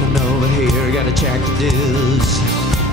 coming over here, gotta check the dues.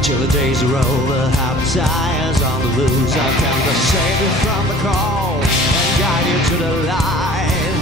Till the days are over, have desires on the loose. I'll come to save you from the cold and guide you to the light.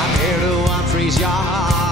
I'm here to unfreeze your heart.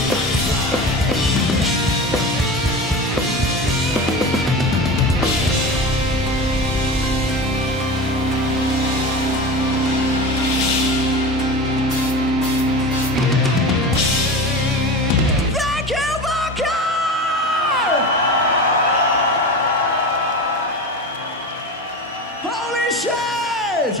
Holy shit!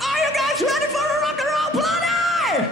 Are you guys ready for a rock and roll party?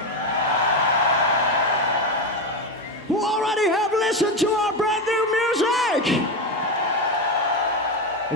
Who already have listened to our brand new music?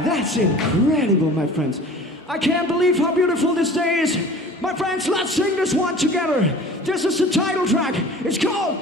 That's incredible, my friends. I can't believe how beautiful this day is. My friends, let's sing this one together. This is the title track. It's called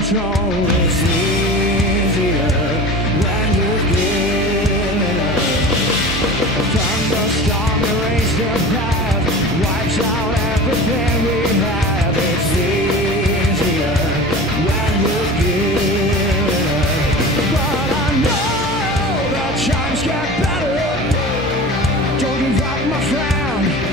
control. It's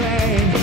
acid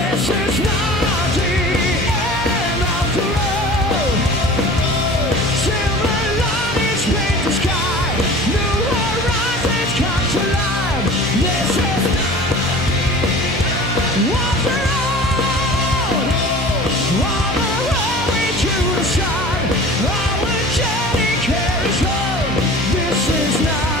This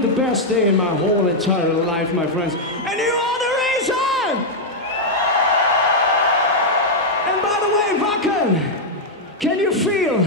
the best day in my whole entire life, my friends. And you are the reason! And by the way, Wacken, can you feel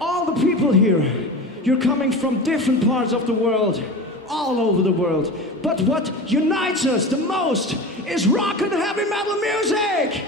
all the people here? You're coming from different parts of the world, all over the world. But what unites us the most is rock and heavy metal music!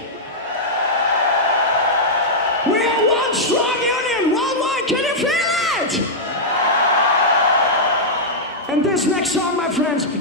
We are one strong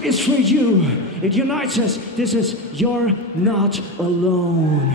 is for you. It unites us. This is You're Not Alone.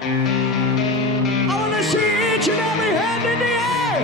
I want to see each and every hand in the air.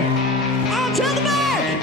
On to the back.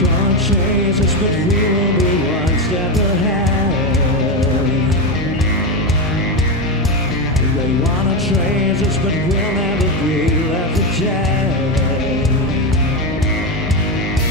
Can't change us, but we will be one step ahead. They wanna trace us, but we'll never be left dead.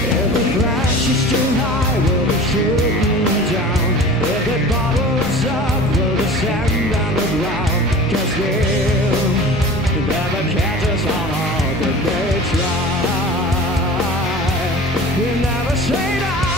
If the price is too high, we'll be shooting down. If they bottle us up, we'll descend on underground. Cause they'll never catch us on all that they try. You never say die.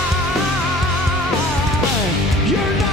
You're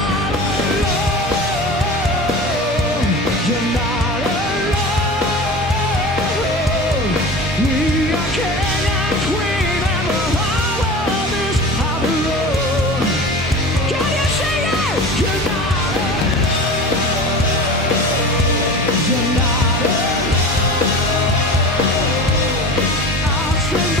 I'll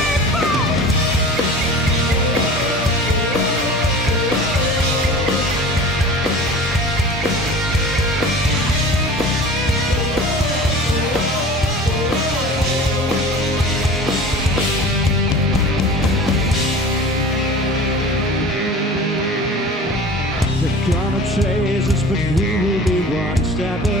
one